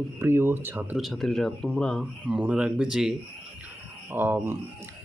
তো প্রিয় ছাত্রছাত্রীরা, তোমরা মনে রাখবে যে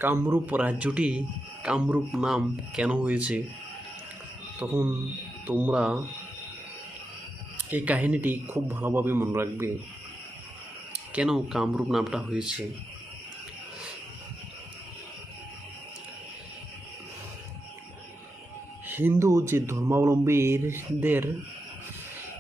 কামরূপ রাজ্যটি কামরূপ নাম কেন হয়েছে? তখন তোমরা এই কাহিনীটি খুব ভালোভাবে মনে রাখবে, কেন কামরূপ নামটা হয়েছে? হিন্দু যে ধর্মাবলম্বীদের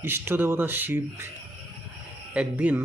ইষ্ট দেবতা শিব একদিন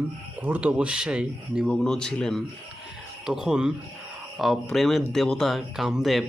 ঘোর তপস্যায় নিমগ্ন ছিলেন। তখন প্রেমের দেবতা কামদেব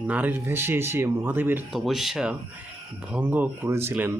নারীর ভেসে এসে মহাদেবের তপস্যা ভঙ্গ করেছিলেন।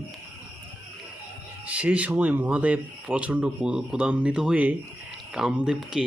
সেই সময় মহাদেব প্রচণ্ড ক্রোধান্বিত হয়ে কামদেবকে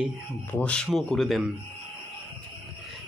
ভস্ম করে দেন।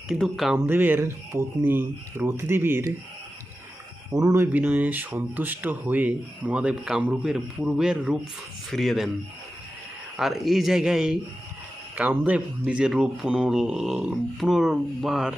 কিন্তু কামদেবের পত্নী রতিদেবীর অনুনয় বিনয়ে সন্তুষ্ট হয়ে মহাদেব কামরূপের পূর্বের রূপ ফিরিয়ে দেন। আর এই জায়গায় কামদেব নিজের রূপ পুনর, পুনর্বার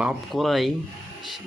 লাভ করায়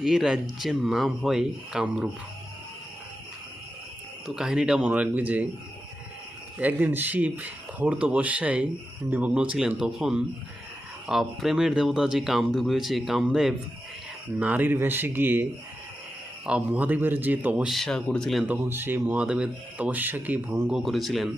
এই রাজ্যের নাম হয় কামরূপ। তো কাহিনীটা মনে রাখবে যে, একদিন শিব ঘোর তপস্যায় নিমগ্ন ছিলেন। তখন প্রেমের দেবতা যে কামদেব রয়েছে, কামদেব নারীর বেশে গিয়ে মহাদেবের যে তপস্যা করেছিলেন, তখন সেই মহাদেবের তপস্যাকে ভঙ্গ করেছিলেন।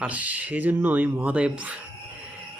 আর সেজন্যই মহাদেব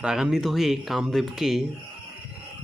রাগান্বিত হয়ে কামদেবকে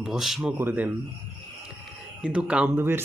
ভস্ম করে দেন। কিন্তু কামদেবের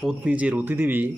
পত্নী যে রতিদেবী,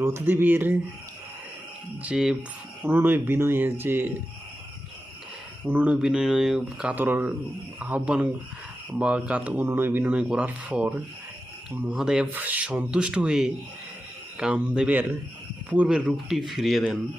রতিদেবীর যে অনুনয় বিনয়ে, যে অনুনয় বিনয় কাতর আহ্বান বা কাত, অনুনয় বিনয় করার পর মহাদেব সন্তুষ্ট হয়ে কামদেবের পূর্বের রূপটি ফিরিয়ে দেন।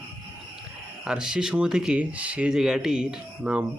আর সে সময় থেকে সে জায়গাটির নাম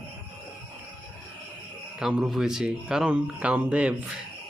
কামরূপ হয়েছে। কারণ কামদেব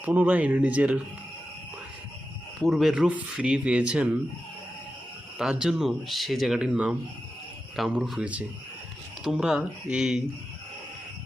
পুনরায় নিজের পূর্বের রূপ ফিরিয়ে পেয়েছেন, তার জন্য সে জায়গাটির নাম কামরূপ হয়েছে। তোমরা এই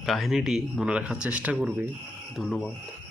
কাহিনীটি মনে রাখার চেষ্টা করবে। ধন্যবাদ।